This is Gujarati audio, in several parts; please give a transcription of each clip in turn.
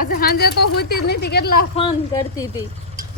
આજે સાંજે તો હોતી જ નથી કેટલા ફોન કરતી હતી.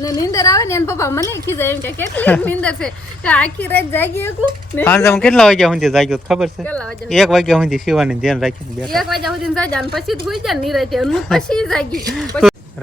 ને નીંદર આવે ને એના પપ્પા મને ખીજાય એમ કે કેટલી નીંદર છે. કે આખી રાત જાગી એકું સાંજે હું કેટલા વાગ્યા સુધી જાગ્યો ખબર છે? કેટલા વાગ્યા એક વાગ્યા સુધી શિવાની ધ્યાન રાખીને બેઠા. એક વાગ્યા સુધી જાગ્યા અને પછી હોઈ જાય ને હું પછી જાગી.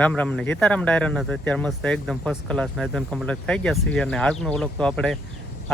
રામ રામ ને સીતારામ ડાયરાનો તો અત્યારે મસ્ત એકદમ ફર્સ્ટ ક્લાસ ને એકદમ કમ્પ્લીટ થઈ ગયા છીએ અને આજનો ઓલોક તો આપણે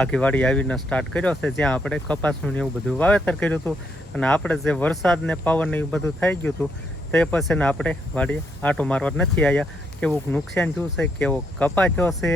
આખી વાડી આવીને સ્ટાર્ટ કર્યો છે જ્યાં આપણે કપાસનું ને એવું બધું વાવેતર કર્યું હતું. અને આપણે જે વરસાદ ને પવન ને એવું બધું થઈ ગયું હતું તે પછી આપણે વાડીએ આટો મારવા નથી આવ્યા કેવું નુકસાન થયું છે, કેવો કપા થયો છે,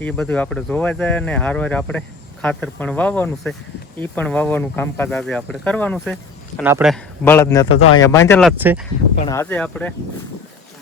એ બધું આપણે જોવા જાય અને હારવાર આપણે ખાતર પણ વાવવાનું છે. એ પણ વાવવાનું કામકાજ આજે આપણે કરવાનું છે. અને આપણે બળદને તો અહીંયા બાંધેલા જ છે. પણ આજે આપણે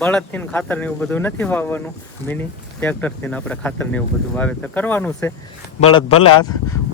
બળદથી ખાતર ને એવું બધું નથી વાવવાનું. મિની ટ્રેક્ટરથી આપણે ખાતર ને એવું બધું વાવેતર કરવાનું છે. બળદ ભલે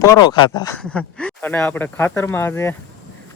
પોરો ખાતા. અને આપણે ખાતરમાં આજે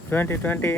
ટ્વેન્ટી ટ્વેન્ટી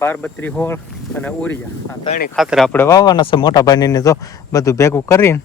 બાર બત્રી હોળ અને ઉરિયા. આ ત્રણેય ખાતર આપણે વાવવાના છે મોટા ભાઈને જો બધું ભેગું કરીને.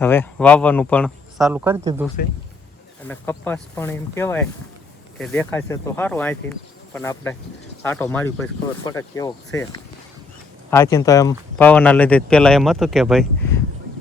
હવે વાવવાનું પણ ચાલુ કરી દીધું છે. અને કપાસ પણ એમ કહેવાય કે દેખાય છે તો સારું અહીંથી પણ આપણે આટો મારી પછી ખબર પડે કેવો છે. આથી તો એમ પાવાના લીધે પહેલાં એમ હતું કે ભાઈ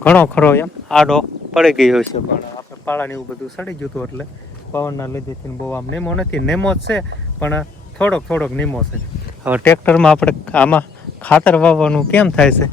ઘણો ખરો એમ આડો પડી ગયો છે. પણ આપણે પાળાને એવું બધું સડી ગયું હતું એટલે પવનના લીધે બહુ આમ નેમો નથી. નેમો જ છે પણ થોડોક થોડોક નેમો છે. હવે ટ્રેક્ટરમાં આપણે આમાં ખાતર વાવવાનું કેમ થાય છે?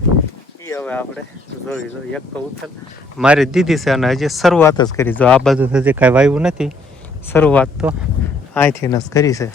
એ હવે આપણે જોઈ જોઈએ એક તો ઉથલ. મારી દીદી છે અને હજી શરૂઆત જ કરી. જો આ બાજુ હજી કાંઈ વાવ્યું નથી શરૂઆત તો અહીંથી જ કરી છે.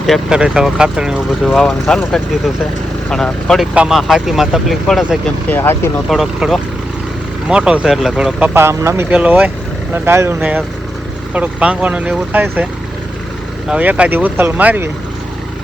ટ્રેક્ટરે હવે ખાતરને એવું બધું વાવવાનું ચાલુ કરી દીધું છે. પણ થોડીક આમાં હાથીમાં તકલીફ પડે છે કેમ કે હાથીનો થોડોક થોડો મોટો છે એટલે થોડો કપા આમ નમી ગયેલો હોય એટલે ડાળ્યું ને થોડુંક ભાંગવાનું ને એવું થાય છે. હવે એકાદી ઉથલ મારવી.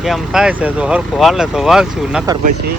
એમ થાય છે તો હરખું હાલે તો વાવશું નકર પછી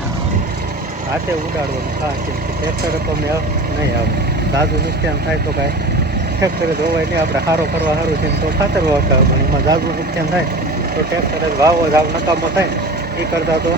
હાથે ઉડાડવાનું થાય છે. ટ્રેક્ટરે તો મેં નહીં આવે. દાદુ નુકસાન થાય તો કાંઈ ટ્રેક્ટરે ધોવાય નહીં, આપણે સારો કરવા સારું છે તો ખાતર વાવતા પણ એમાં દાદુ નુકસાન થાય તો ટ્રેક્ટરે જ વાવો જાવ નકામો થાય એ કરતાં તો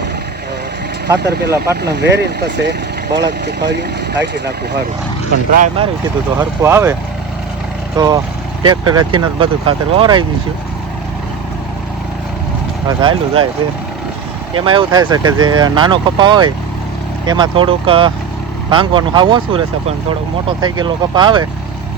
ખાતર પેલા પાટલા વેરીને પછી બળદથી કરી હાકી નાખવું સારું પણ ટ્રાય મારી કીધું તો હરખું આવે. તો ટ્રેક્ટરેથી જ બધું ખાતર વવરાવી દઈશું બસ હાલું જાય છે. એમાં એવું થાય છે કે જે નાનો કપા હોય, એમાં થોડુંક ભાંગવાનું હાવ ઓછું રહેશે, પણ થોડોક મોટો થઈ ગયેલો કપા આવે,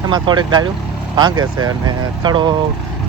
એમાં થોડીક ડાળ્યું ભાંગે છે અને થોડો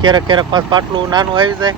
ક્યારેક ક્યારેક પાછું પાટલું નાનું આવી જાય,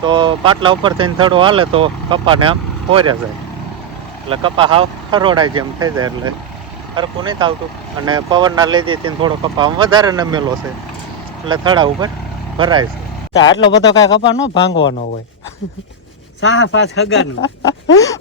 તો પાટલા ઉપર થઈને થડો હાલે તો કપાને આમ ફોર્યા જાય. એટલે કપા હાવ ખરોડાય જેમ થઈ જાય એટલે હરખું નહીં થતું અને પવનના લીધેથી થોડો કપા આમ વધારે નમેલો છે. એટલે થડા ઉપર ભરાય છે. આટલો બધો કાંઈ કપા ન ભાંગવાનો હોય.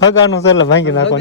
હગાનું. છે એટલે ભાંગી નાખો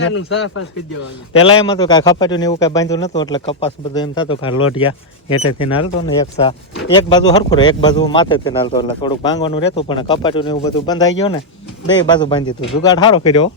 પેલા એમાં તો કાંઈ ખપાટ્યું ને એવું કાંઈ બાંધ્યું નતું એટલે કપાસ બધું એમ થતું કાંઈ લોટિયા હેઠેથી નાલતો ને એક સા એક બાજુ હરખું રહે એક બાજુ માથેથી નાલતો એટલે થોડુંક ભાંગવાનું રહેતું પણ કપાટ્યું ને એવું બધું બંધાઈ ગયું ને બે બાજુ બાંધી તું. જુગાડ સારો કર્યો.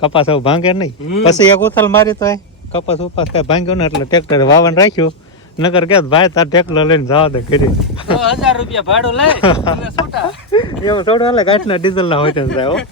કપાસ હવે ભાંગે નહીં. પછી એક ઉથલ મારી તો કપાસ ઉપાસ કાંઈ ભાંગ્યો ને એટલે ટ્રેક્ટર વાવન રાખ્યું. નગર કે ભાઈ તાર ટેકલો લઈને જવા દે ઘરે. હજાર રૂપિયા ભાડું લે અને છૂટા. એવું થોડું હાલે ગાંઠના ડીઝલ ના હોય જાય આય.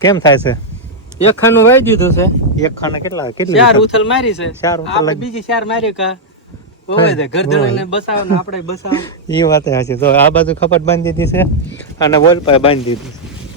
કેમ થાય છે? એક ખાનું વાઈ દીધું છે. એક ખાના કેટલા કેટલી ચાર ઉથલ? મારી છે. ચાર ઉથલ બીજી ચાર મારી કા. હોવાય દે ઘર ધણીને બસાવો ને આપણે બસાવો. એ વાત હશે તો આ બાજુ ખપટ બાંધી દીધી અને બોલ બાંધી દીધી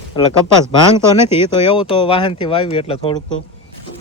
એટલે કપાસ ભાંગતો નથી એ તો એવું તો વાહનથી વાવ્યું એટલે થોડુંક તો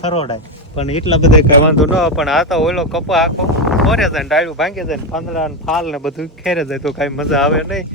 ખરોડાય. પણ એટલા બધા કઈ વાંધો ન પણ આ તો ઓલો કપા આખો ફોરે જાય ને ડાળું ભાંગે જાય ને પાંદડા ને ફાલ ને બધું ખેરે જાય તો કાંઈ મજા આવે નહીં.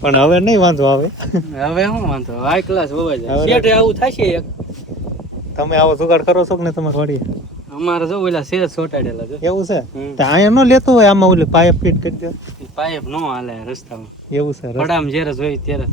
પણ હવે નહીં વાંધો આવે. હવે શું વાંધો આ ક્લાસ હોવા જાય. શેઠ આવું થશે એક? તમે આવો જુગાડ કરો છો કે ને તમારે વાડીએ અમારે જો ઓલા શેર છોટાડેલા છે. એવું છે. તો અહીંયા નો લેતો હોય આમાં ઓલી પાઇપ ફિટ કરી દો પાઇપ નો હાલે રસ્તામાં. એવું છે પડામ જ્યારે જોઈ ત્યારે.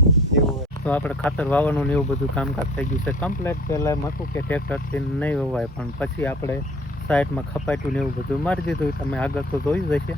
તો આપણે ખાતર વાવવાનું ને એવું બધું કામકાજ થઈ ગયું છે. કમ્પ્લેટ પહેલાં એમ હતું કે ટ્રેક્ટરથી નહીં વવાય, પણ પછી આપણે સાઈડમાં ખપાટ્યું ને એવું બધું મારી દીધું. તમે આગળ તો જોઈ જશે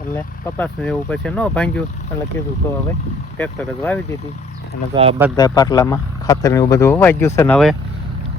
એટલે કપાસનું એવું પછી ન ભાંગ્યું. એટલે કીધું તો હવે ટ્રેક્ટર જ વાવી દીધું. અને તો આ બધા પાટલામાં ખાતર એવું બધું વવાઈ ગયું છે ને હવે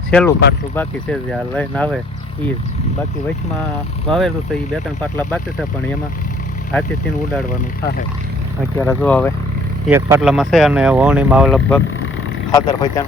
છેલ્લું પાટલું બાકી છે જે આ લઈને આવે એ બાકી વચમાં વાવેલું છે એ બે ત્રણ પાટલા બાકી છે, પણ એમાં હાથેથી ઉડાડવાનું થાય અત્યારે જો હવે એક પાટલામાં છે અને વવણીમાં લગભગ ખાતર હોય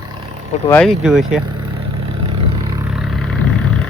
ખોટું આવી ગયું છે.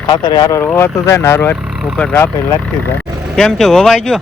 ખાતર હારો વવાતું જાય ને હારો ઉપર રાપે લાગતી જાય. કેમ છે વવાઈ ગયો?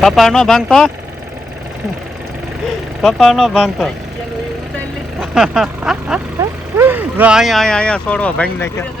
કપા નો ભાંગતો? કપા નો ભાંગતો? અહીંયા અહીંયા અહીંયા છોડવા ભાંગી નાખ્યા.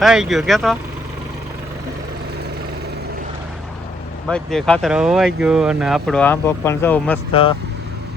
થઈ ગયું કે તો બધે ખાતર હોવાઈ ગયું અને આપણો આંબો પણ સૌ મસ્ત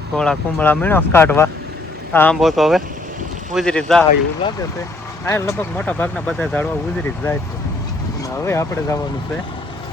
થોડા કુમળા મીણો કાઢવા. આ આંબો તો હવે ઉજરી જાય એવું લાગે છે. આ લગભગ મોટા ભાગના બધા ઝાડવા ઉજરી જ જાય છે. હવે આપણે જવાનું છે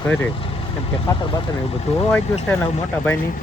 ઘરે. કેમ કે ખાતર બાતર એવું બધું હોવાઈ ગયું છે ને મોટા ભાઈની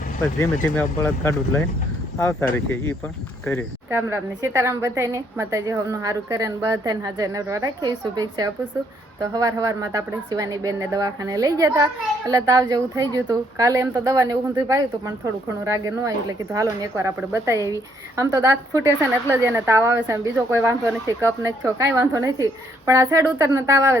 પછી ધીમે ધીમે બળદ કાઢું લઈને આવતા રહે છે એ પણ કરીએ રામ રામ ને સીતારામ બધાને માતાજી હોમનું સારું કરે ને બધાને હાજર નરવા રાખે. શુભેચ્છા આપું છું. તો હવાર હવારમાં તો આપણે શિવાની બેનને દવાખાને લઈ ગયા હતા એટલે તાવ જેવું થઈ ગયું હતું. કાલે એમ તો દવાને એવું બધું પાયું હતું, પણ થોડું ઘણું રાગે ન આવ્યું. એટલે કીધું, હાલો ને એકવાર આપણે બતાવી આવી આમ તો દાંત ફૂટે છે ને એટલે જ એને તાવ આવે છે. બીજો કોઈ વાંધો નથી, કપ નાખ્યો કાંઈ વાંધો નથી. પણ આ છેડ ઉતરને તાવ આવે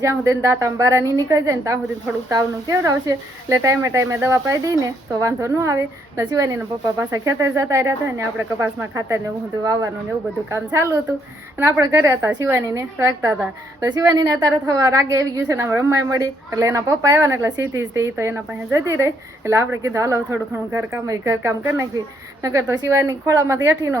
જ્યાં સુધી દાંત આમ બારા નીકળી જાય ને ત્યાં સુધી થોડુંક તાવનું કેવડાવશે. એટલે ટાઈમે ટાઈમે દવા પાઈ દઈને તો વાંધો ન આવે. એટલે શિવાનીના પપ્પા પાસે ખેતર જતા રહ્યા હતા ને આપણે કપાસમાં ખાતર ને બધું વાવવાનું ને એવું બધું કામ ચાલુ હતું. અને આપણે ઘરે હતા શિવાનીને રાખતા હતા. તો શિવાનીને અત્યારે થવા રાગે આવી ગયું છે ને આમ રમવાય મળી. એટલે એના પપ્પા આવ્યા ને એટલે સીધી જ તે તો એના પાસે જતી રહી. એટલે આપણે કીધું, હાલો, થોડું ઘણું ઘરકામ એ ઘરકામ કરી નાખી નકર તો શિવાની ખોળામાંથી હેઠી ન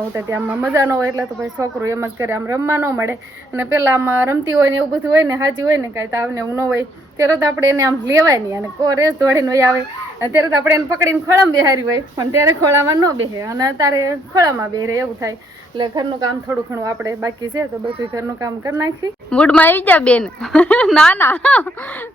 ઉતરતી ત્યાં મજા ન હોય, એટલે તો પછી છોકરું એમ જ કરે, આમ રમવા ન મળે. અને પેલા આમાં રમતી હોય ને એવું બધું હોય ને, હાજી હોય ને, કાંઈ તાવને એવું ન હોય. ત્યારે તો આપણે એને આમ લેવાય નહીં, અને કો રેસ દોડીને હોય આવે. અને ત્યારે તો આપણે એને પકડીને ખોળામાં બિહારી હોય. પણ ત્યારે ખોળામાં ન બેસે અને અત્યારે ખોળામાં બેસે એવું થાય. એટલે ઘરનું કામ થોડું ઘણું આપણે બાકી છે, તો બધું ઘરનું કામ કરી નાખી. મૂડમાં આવી જા બેન. ના ના.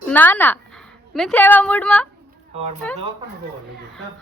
ના ના. નથી આવ્યા મૂડમાં?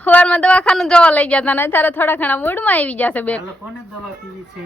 સવારમાં દવાખાનું જોવા લઈ ગયા હતા ને અત્યારે થોડા ઘણા મૂડમાં આવી બેન પીવી છે?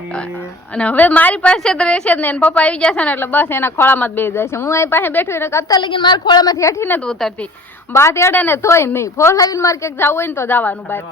અને હવે મારી પાસે તો રહેશે જ ને એને પપ્પા આવી જશે ને એટલે બસ એના ખોળામાં જ જાય જશે હું અહીં પાસે બેઠી ને અત્યારે લગી મારા ખોળામાંથી હેઠી નથી ઉતરતી. બાત એડે ને તોય નહીં. ફોન લાવીને મારે ક્યાંક જવું હોય ને તો જવાનું બહાર.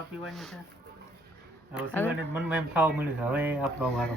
છે? મનમાં એમ થવા મળ્યું હવે આપણો વારો.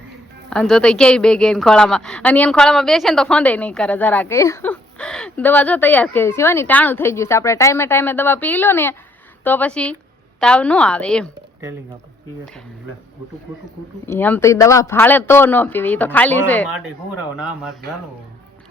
અને જો તો કેવી બે ગઈ ખોળામાં. અને એને ખોળામાં બેસે ને તો ફોંદે નહીં કરે જરા કઈ. દવા જો તૈયાર કરી સિવાની ટાણું થઈ ગયું છે. આપણે ટાઈમે ટાઈમે દવા પી લો ને તો પછી તાવ ન આવે એમ. એમ તો દવા ફાળે તો ન પીવી. એ તો ખાલી છે.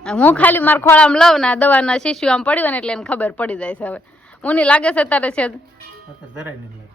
હું ખાલી મારા ખોળામાં લઉં ને દવાના શીશુ આમ પડ્યું ને એટલે એને ખબર પડી જાય છે હવે. ઊની લાગે છે તારે છે?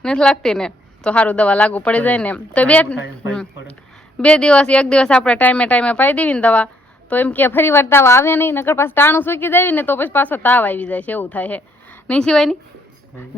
નથી લાગતી ને? તો સારું દવા લાગુ પડી જાય ને એમ. તો બે બે દિવસ એક દિવસ આપણે ટાઈમે ટાઈમે પાઈ દેવી ને દવા. તો એમ કે ફરી વાર તાવ આવે નહીં નકર પાછું ટાણું સૂકી દેવી ને તો પછી પાછો તાવ આવી જાય છે એવું થાય છે. નહીં સિવાય નહીં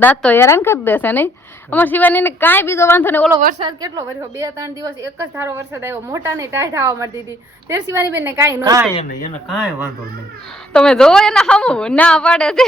દાંત તો હેરાન કરી દેશે નહીં. અમાર શિવાની ને કાંઈ બીજો વાંધો નહીં. ઓલો વરસાદ કેટલો વર્યો? બે ત્રણ દિવસ એક જ ધારો વરસાદ આવ્યો. મોટા ની ટાઈટ આવવા મળતી હતી. તે શિવાની બેન ને કાંઈ ન કાંઈ એને એને કાંઈ વાંધો નહીં. તમે જોવો એના હમું. ના પાડે તે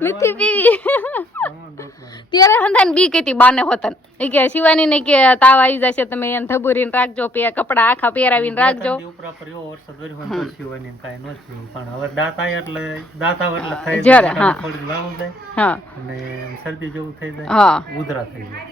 નથી પીવી. આમાં ડોકવાનું. ત્યારે હંધાને બી કહેતી બાને હોતન. એ કે શિવાની ને કે તાવ આવી જશે તમે એને ધબુરીને રાખજો પે કપડા આખા પહેરાવીને રાખજો.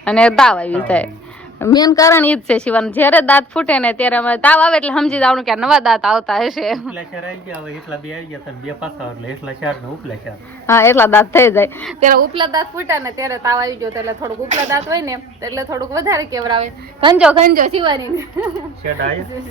અને તાવ આવી જાય. મેન કારણ ઈ જ છે શિવાન. જ્યારે દાંત ફૂટે ને ત્યારે અમે તાવ આવે એટલે સમજી જવાનું કે નવા દાંત આવતા હશે હા એટલા દાંત થઈ જાય. ત્યારે ઉપલા દાંત ફૂટ્યા ને ત્યારે તાવ આવી ગયો એટલે થોડુંક ઉપલા દાંત હોય ને એટલે થોડુંક વધારે કેવરાવે. ખંજો ખંજો શિવાની.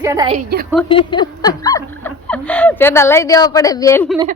શેડ આવી ગયો. શેડા લઈ દેવા પડે બેન ને.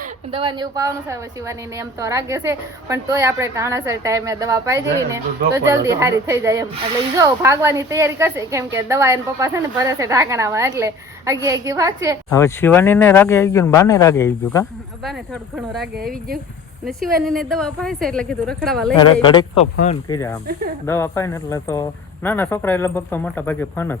દવા ને એવું પાવાનું શિવાની ને એમ તો રાગે છે. પણ તોય આપણે ટાણાસર ટાઈમે દવા પાઈ દેવી ને તો જલ્દી સારી થઈ જાય એમ. એટલે જો ભાગવાની તૈયારી કરશે. કેમ કે દવા એના પપ્પા છે ને ભરે છે ઢાંકણામાં એટલે આગી આગી ભાગશે હવે શિવાની ને રાગે આવી ગયું ને બાને રાગે આવી ગયું કા? બાને થોડું ઘણું રાગે આવી ગયું. ને શિવાની ને દવા પાય એટલે કીધું રખડાવા લઈ અરે ઘડીક તો ફોન કર્યા આમ. દવા પાય ને એટલે તો નાના છોકરા લગભગ તો મોટા ભાગે ફોન જ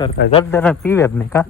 કરતા. જરદરા પીવે જ નહીં કા?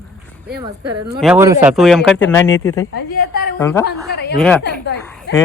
એમ જ કરે ને એ વર્ષા તું એમ કરતી નાની હતી થઈ હજી અત્યારે હું ફોન કરે એમ હે. નથી થતો. હે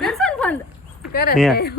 કરશે ને ફોન કરે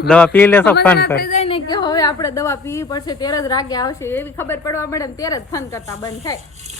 દવા પી લેશો અમને ફોન કર. થઈ જાય ને કે હવે આપણે દવા પીવી પડશે ત્યારે જ રાગે આવશે. એવી ખબર પડવા મળે ત્યારે જ ફોન કરતા બંધ થાય.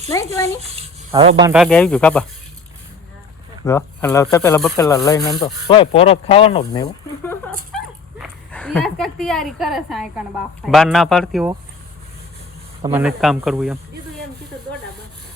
નહીં જોવાની? હવે બાન રાગે આવી ગયું કાપા. જો એટલે તપેલા બપેલા લઈને તો. તોય પોરો ખાવાનો જ નહીં હો. તૈયારી કરે છે આ બાપ બાન ના પાડતી હો. તમને કામ કરવું એમ.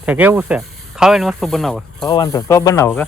છે કેવું છે? ખાવાની વસ્તુ બનાવો. તો વાંધો તો બનાવો કા?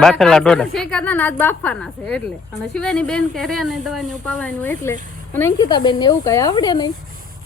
બાફેલા ડોડા. ને શેકાતા ને છે એટલે. અને શિવાની બેન કે રે ને દવાની ઉપાવવાનું એટલે અને અંકિતા બેન ને એવું કઈ આવડે નહીં.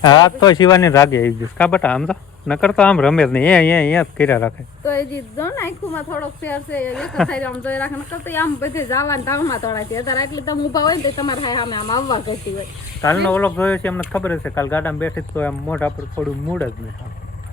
હા તો શિવાની રાગે આવી ગયું. કા બટા આમ તો? નકર તો આમ રમે જ નહીં. અહીંયા અહીંયા જ કર્યા રાખે. તો એ જી જો ને આંખોમાં થોડોક ફેર છે એ એક સાઈડ આમ જોઈ રાખે. નકર તો આમ બધે જવાના ટાળમાં છે. અત્યારે એટલી તમે ઊભા હોય ને તો તમારે હાય આમ આમ આવવા કરતી હોય. કાલનો ઓલોક જોયો છે એમને ખબર હશે. કાલ ગાડામાં બેઠી તો એમ મોઢા પર થોડું મૂડ જ નહીં.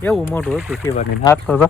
એવું મોઢું હતું શિવાની હાથ તો.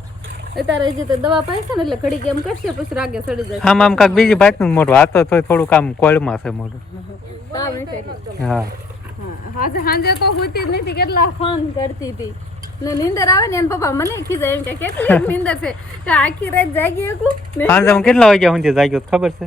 અત્યારે હજી તો દવા પાસે છે ને એટલે ઘડી કેમ કરશે પછી રાગે સડી જાય. આમ આમ કાક બીજી ભાતનું મોઢું આ તો થોડુંક આમ કોળમાં છે મોઢું. હા આજે સાંજે તો હોતી જ નથી કેટલા ફોન કરતી હતી. ને નીંદર આવે ને એના પપ્પા મને કીધા એમ કે કેટલી નીંદર છે? કે આખી રાત જાગી એકું સાંજે હું કેટલા વાગ્યા સુધી જાગ્યો તો ખબર છે?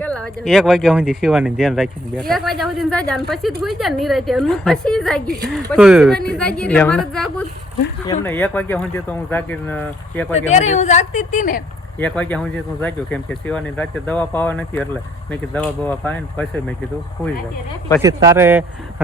એક વાગ્યા સુધી શિવાની ધ્યાન રાખીને બેઠા. એક વાગ્યા સુધી જાગ્યા પછી જ હોઈ જાય ને હું પછી જાગી. પછી શિવાની જાગી એટલે મારે જ જાગવું જ. એમને એક વાગ્યા સુધી તો હું જાગીને એક તો વાગ્યા ત્યારે હું જાગતી હતી ને. એક વાગ્યા હું તો હું જાગ્યો કેમ કે શિવાની રાતે દવા પાવા નથી એટલે મેં કીધું દવા બવા પાય ને પછી મેં કીધું સુઈ જાય પછી તારે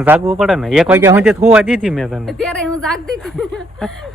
જાગવું પડે ને? એક વાગ્યા હું સુવા દીધી મેં તને. ત્યારે હું જાગતી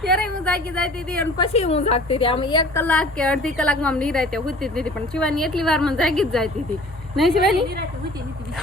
ત્યારે હું જાગી જતી હતી અને પછી હું જાગતી હતી આમ એક કલાક કે અડધી કલાકમાં આમ નિરાંતે હોતી જ નથી પણ શિવાની એટલી વાર મને જાગી જ જતી હતી નહીં શિવાની?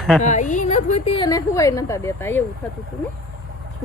હા એ નથી હોતી અને સુવાય નતા દેતા એવું થતું હતું ને.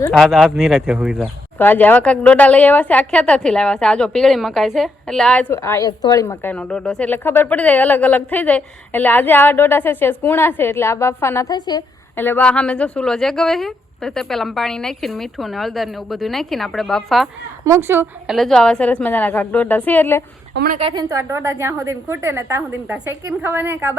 આજ આજ નિરાતે હોઈ જા. તો આજે આવા કાક ડોડા લઈ આવ્યા છે આ ખેતરથી લાવ્યા છે. આ જો પીળી મકાઈ છે એટલે આ આ એક ધોળી મકાઈનો ડોડો છે. એટલે ખબર પડી જાય અલગ અલગ થઈ જાય. એટલે આજે આવા ડોડા છે છે કૂણા છે એટલે આ બાફવાના થશે. એટલે બા સામે જો સુલો જગવે છે પછી પહેલાં પાણી નાખીને મીઠું ને હળદર ને એવું બધું નાખીને આપણે બાફા મૂકશું. એટલે જો આવા સરસ મજાના ઘાક ડોડા છે એટલે હમણાં કાંઈ તો આ ડોડા જ્યાં સુધી ખૂટે ને ત્યાં સુધી કાં શેકીને ખાવાના કાં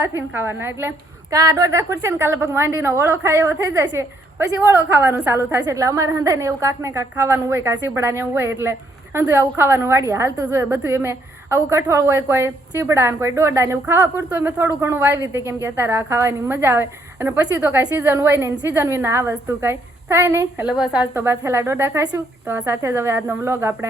બાફીને ખાવાના. એટલે કાં આ ડોડા ખૂટશે ને કાલે લગભગ માંડીનો ઓળો ખાય એવો થઈ જશે. પછી ઓળો ખાવાનું ચાલુ છે. એટલે અમારે હંધાઈને એવું કાંક ને કાંક ખાવાનું હોય કાં ચીબડા ને એવું હોય, એટલે હંધું આવું ખાવાનું વાડીએ હાલતું જ હોય. બધું એમે આવું કઠોળ હોય કોઈ ચીબડા ને કોઈ ડોડા ને એવું ખાવા પૂરતું અમે થોડું ઘણું વાવી હતી, કેમ કે અત્યારે આ ખાવાની મજા આવે. અને પછી તો કાંઈ સિઝન હોય નહીં સિઝન વિના આ વસ્તુ કાંઈ થાય નહીં. એટલે બસ આજ તો બાફેલા ડોડા ખાઈશું. તો આ સાથે જ હવે આજનો વ્લોગ આપણે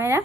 અહીંયા